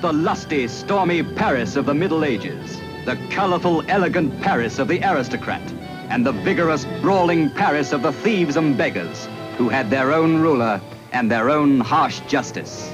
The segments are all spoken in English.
the lusty, stormy Paris of the Middle Ages, the colorful, elegant Paris of the aristocrat, and the vigorous, brawling Paris of the thieves and beggars, who had their own ruler and their own harsh justice.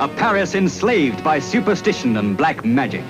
A Paris enslaved by superstition and black magic.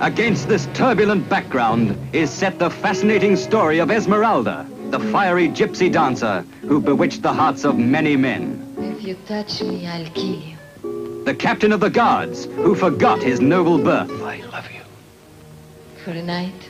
Against this turbulent background is set the fascinating story of Esmeralda, the fiery gypsy dancer who bewitched the hearts of many men. If you touch me, I'll kill you. The captain of the guards who forgot his noble birth. I love you For a night,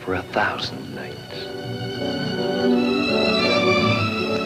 for a thousand nights.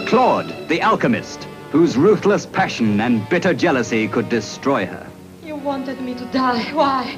Claude, the alchemist, whose ruthless passion and bitter jealousy could destroy her. You wanted me to die. Why?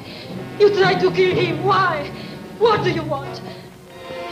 You tried to kill him. Why? What do you want?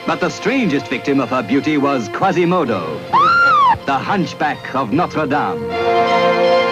But the strangest victim of her beauty was Quasimodo, ah! the hunchback of Notre Dame.